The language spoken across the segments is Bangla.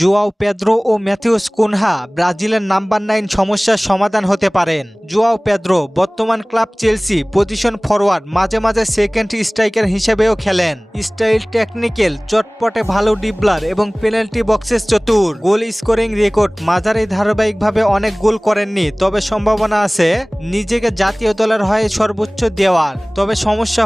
জুয়াও পেদ্রো ও ম্যাথিউস কুনহা ব্রাজিলের নাম্বার নাইন সমস্যার সমাধান হতে পারেন। জুয়াও পেদ্রো বর্তমান ক্লাব চেলসি পজিশন ফরওয়ার্ড মাঝে মাঝে সেকেন্ড স্ট্রাইকার হিসেবেও খেলেন। স্টাইল টেকনিক্যাল, চটপটে ভালো ডিবলার এবং পেনাল্টি বক্সেস চতুর। গোল স্কোরিং রেকর্ড মাঝারি ধারাবাহিকভাবে অনেক গোল করেননি, তবে সম্ভাবনা আছে নিজেকে জাতীয় দলের হয়ে সর্বোচ্চ দেওয়ার। তবে সমস্যা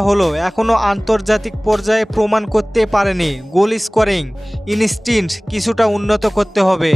হলো, এখনও আন্তর্জাতিক পর্যায়ে প্রমাণ করতে পারেনি। গোল স্কোরিং, ইনস্টিন্ট কিছুটা করতে হবে।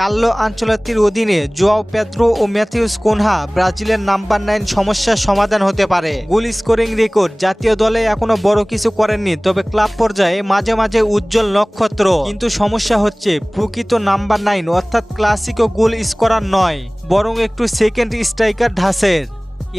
কাল্লো আঞ্চলাতির অধীনে জোয়াও পেদ্রো ও ম্যাথিউস কোনহা ব্রাজিলের নাম্বার নাইন সমস্যার সমাধান হতে পারে। গোল স্কোরিং রেকর্ড জাতীয় দলে এখনও বড় কিছু করেননি, তবে ক্লাব পর্যায়ে মাঝে মাঝে উজ্জ্বল নক্ষত্র। কিন্তু সমস্যা হচ্ছে, প্রকৃত নাম্বার নাইন অর্থাৎ ক্লাসিকো গোল স্কোরার নয়, বরং একটু সেকেন্ড স্ট্রাইকার ধাসের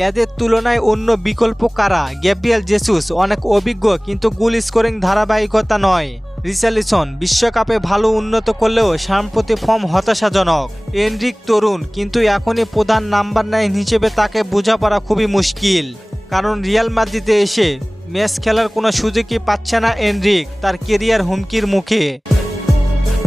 এদের তুলনায় অন্য বিকল্প কারা? গ্যাব্রিয়েল জেসুস অনেক অভিজ্ঞ, কিন্তু গোল স্কোরিং ধারাবাহিকতা নয়। রিসালিসন বিশ্বকাপে ভালো উন্নত করলেও সাম্প্রতিক ফর্ম হতাশাজনক। এনরিক তরুণ কিন্তু এখনই প্রধান নাম্বার নাইন হিসেবে তাকে বোঝাপড়া খুবই মুশকিল। কারণ রিয়াল মাদ্রিদে এসে ম্যাচ খেলার কোনো সুযোগই পাচ্ছে না এনরিক তার কেরিয়ার হুমকির মুখে।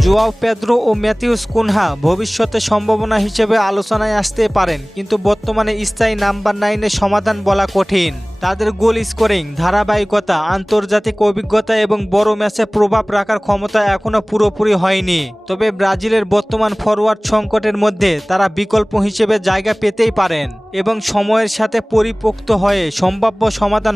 জোয়াও পেদ্রো ও ম্যাথিউস কুনহা ভবিষ্যতে সম্ভাবনা হিসেবে আলোচনায় আসতে পারেন, কিন্তু বর্তমানে স্থায়ী নাম্বার নাইনের সমাধান বলা কঠিন। তাদের গোল স্কোরিং, ধারাবাহিকতা, আন্তর্জাতিক অভিজ্ঞতা এবং বড় ম্যাচে প্রভাব রাখার ক্ষমতা এখনও পুরোপুরি হয়নি। তবে ব্রাজিলের বর্তমান ফরওয়ার্ড সংকটের মধ্যে তারা বিকল্প হিসেবে জায়গা পেতেই পারেন এবং সময়ের সাথে পরিপোক্ত হয়ে সম্ভাব্য সমাধান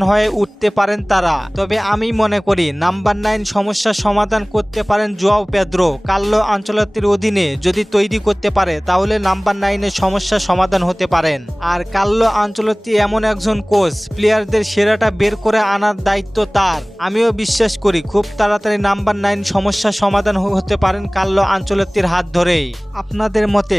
হয়ে উঠতে পারেন তারা। তবে আমি মনে করি নাম্বার নাইন সমস্যার সমাধান করতে পারেন জোয়াও পেদ্রো। কাল্লো আঞ্চলাতির অধীনে যদি তৈরি করতে পারে, তাহলে নাম্বার নাইনের সমস্যার সমাধান হতে পারেন। আর কাল্লো আঞ্চলতি এমন একজন কোচ প্লেয়ারদের সেরাটা বের করে আনার দায়িত্ব তার। আমিও বিশ্বাস করি খুব তাড়াতাড়ি নাম্বার নাইন সমস্যার সমাধান হতে পারেন কাল্লো আঞ্চলতির হাত ধরেই। আপনাদের মতে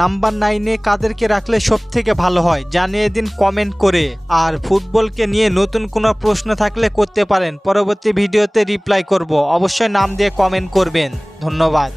নাম্বার নাইনে কাদেরকে রাখলে সব থেকে ভালো হয় জানিয়ে দিন কমেন্ট করে। আর ফুটবলকে নিয়ে নতুন কোনো প্রশ্ন থাকলে করতে পারেন। পরবর্তী ভিডিওতে রিপ্লাই করব। অবশ্যই নাম দিয়ে কমেন্ট করবেন। ধন্যবাদ।